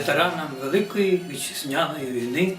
ветеранам Великої вітчизняної війни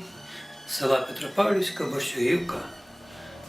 села Петропавлівська Борщагівка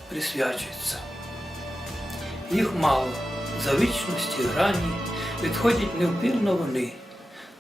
присвячується. Їх мало, за вічності грані відходять невпинно вони,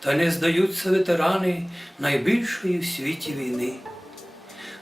та не здаються ветерани найбільшої в світі війни.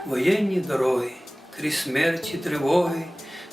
Воєнні дороги, крізь смерті, тривоги,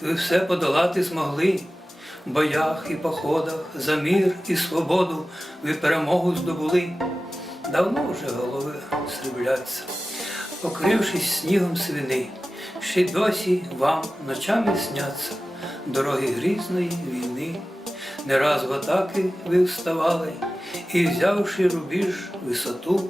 ви все подолати змогли. В боях і походах за мір і свободу ви перемогу здобули. Давно вже голови срібляться, покрившись снігом свини, ще досі вам ночами сняться дороги грізної війни. Не раз в атаки ви вставали, і, взявши рубіж висоту,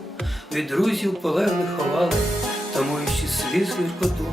від друзів полеглих ховали, тамуючи сліз гіркоту.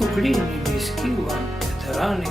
Уклінні міські вам, ветерани,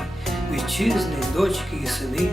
вітчизни, дочки і сини,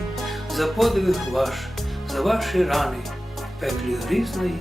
за подвиг ваш, за ваші рани пеклі грізної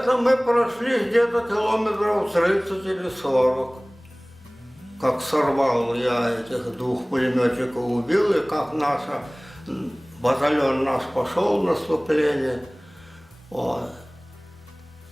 Это мы прошли где-то километров 30 или 40. Как сорвал я этих двух пулеметчиков убил, и как наша батальон наш пошел в наступление. Вот.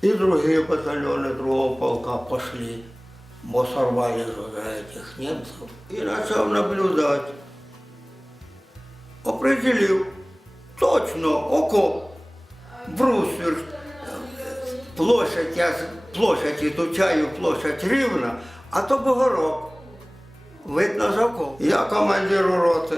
И другие батальоны другого полка пошли. Мы сорвали уже этих немцев. И начал наблюдать. Определил точно окоп, бруствер, площадь, я з- площадь изучаю, площадь рівна, а то бугорок. Видно закон. Я командир роти.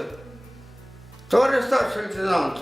Товарищ старший лейтенант,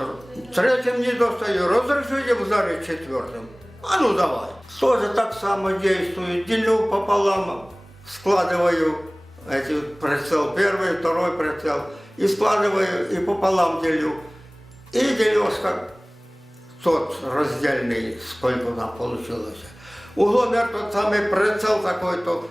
третьим не достаю, разрешите ударить четвертым. А ну давай. Тоже так само действую, делю пополам, складываю эти прицел, первый, второй прицел, и складываю, и пополам делю. И дележка тот раздельный, сколько там получилось. Угломер тот самый прицел такой-то,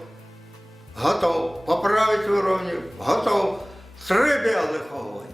готов. Поправить уровни, готов. Три белых огонь.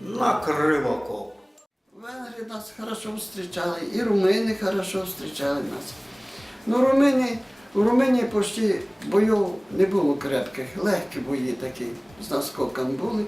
Накрив окоп. Венгри нас хорошо встречали, і румыни хорошо встречали нас. Ну, румыни, у Румунії почти бойов не було крепких, легкі бої такі з наскоком були,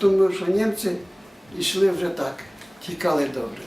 тому що німці йшли вже так, тікали добре.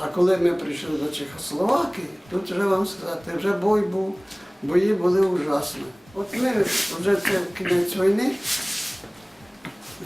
А коли ми прийшли до Чехословакії, тут вже вам сказати, вже бой був, бої були ужасні. От ми вже це кінець війни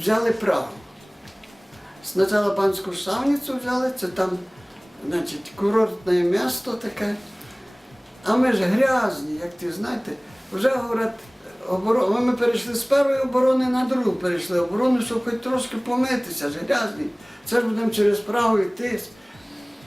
взяли Прагу. Спочатку панську Штавницю взяли, це там, значить, курортне місто таке. А ми ж грязні, як ти знаєте, вже говорять, ми перейшли з першої оборони на другу перейшли оборону, щоб хоч трошки помитися, ж грязні. Це ж будемо через Прагу йти.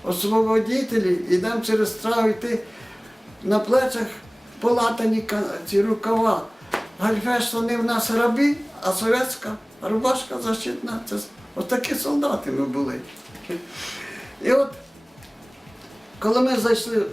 Освободителі, йдемо через Прагу йти на плечах полатані ці рукава. Гальфеш вони в нас рабі, а совєтська рубашка защитна. Це с- отакі солдати ми були. І от, коли ми зайшли,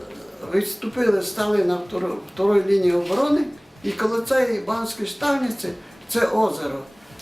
відступили, стали на второ- второй лінії оборони, і коли цієї банської штавниці це озеро.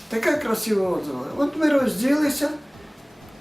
Таке красиве озеро. От ми розділися,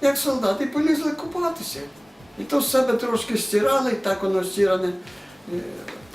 як солдати, і полізли купатися. І то себе трошки стирали, так воно стиране. е,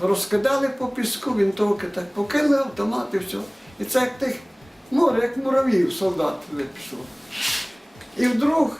Розкидали по піску, вінтовки так покинули автомат і все. І це як тих море, як муравів солдат туди. І вдруг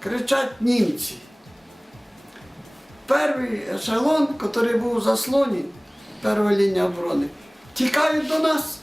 кричать німці. Перший ешелон, який був у заслоні, перша лінія оборони, тікають до нас.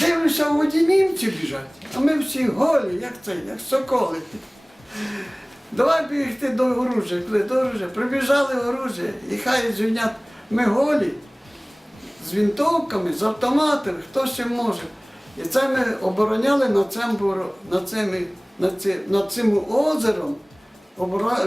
Дивлюся, в воді німці біжать, а ми всі голі, як це, як соколи. Давай бігти до оружия, коли до оружия. Прибіжали оружие, і хай звінять, ми голі, з вінтовками, з автоматами, хто ще може. І це ми обороняли над цим, над цими, над цим, над цим озером,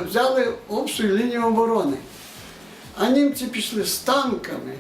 взяли общу лінію оборони. А німці пішли з танками,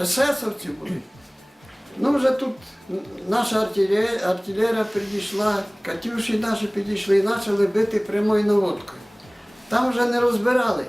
есесовці були. Ну, вже тут наша артилерія, артилерія підійшла, Катюші наші підійшли і почали бити прямою наводкою. Там вже не розбирали,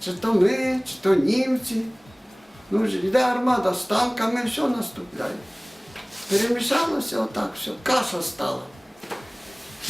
чи то ми, чи то німці. Ну, йде армада з танками, все наступляє. Перемішалося отак все, каша стала.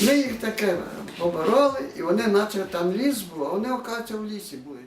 Ми їх таке побороли, і вони наче там ліс був, а вони, оказується, в лісі були.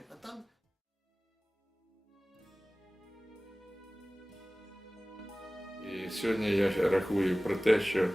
І сьогодні я рахую про те, що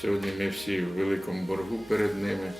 сьогодні ми всі в великому боргу перед ними,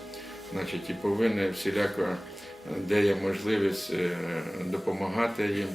значить, і повинні всіляко, де є можливість е, допомагати їм,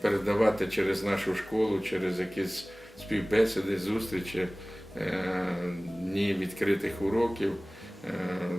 передавати через нашу школу, через якісь співбесіди, зустрічі, е, дні відкритих уроків. Е,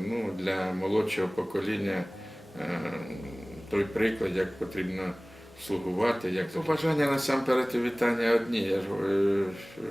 Ну, для молодшого покоління е, той приклад, як потрібно слугувати, як побажання насамперед і вітання одні. Я ж е, е,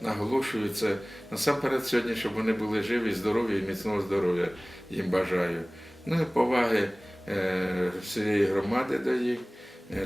наголошую це насамперед сьогодні, щоб вони були живі, здорові і міцного здоров'я їм бажаю. Ну і поваги е, всієї громади до їх,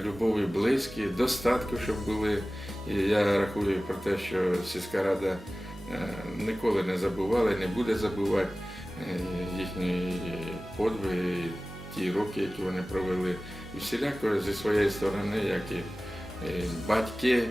любові близькі, достатку, щоб були. І я рахую про те, що сільська рада ніколи не забувала і не буде забувати їхні подвиги, ті роки, які вони провели. І всіляко зі своєї сторони, як і е, батьки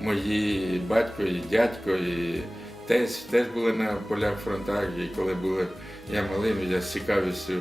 мої, і батько, і дядько, і теж, теж були на полях фронтах, і коли були я малим, я з цікавістю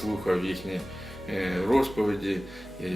слухав їхні е, розповіді. І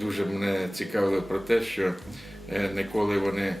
дуже мене цікавило про те, що е, ніколи вони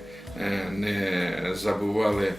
не забували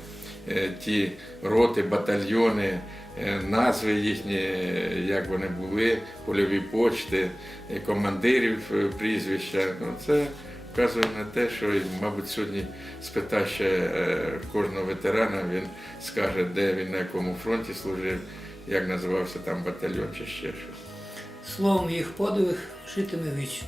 ті роти, батальйони, е, назви їхні, е, як вони були, польові почти, е, командирів е, прізвища. Ну, це вказує на те, що, мабуть, сьогодні спита ще е, кожного ветерана, він скаже, де він на якому фронті служив, як називався там батальйон чи ще щось. Словом, їх подвиг житиме вічно.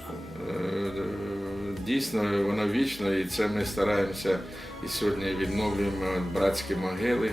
Дійсно, воно вічно, і це ми стараємося і сьогодні відновлюємо братські могили.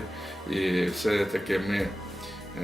І все-таки ми е,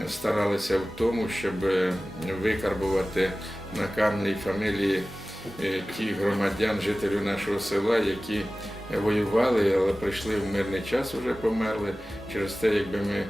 старалися в тому, щоб е, викарбувати на камні фамілії е, тих громадян, жителів нашого села, які воювали, але прийшли в мирний час, вже померли. Через те, якби ми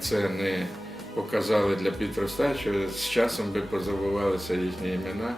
це не показали для підростаючого, з часом би позабувалися їхні імена.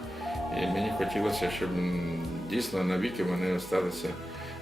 І мені хотілося, щоб м, дійсно навіки вони залишилися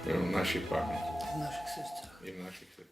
в нашій пам'яті в наших серцях. і в наших серцях.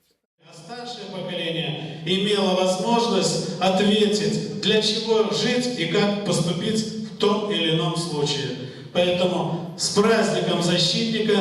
А старшее поколение имело возможность ответить, для чего жить и как поступить в том или ином случае. Поэтому с праздником защитника,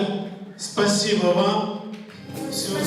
спасибо вам. Всего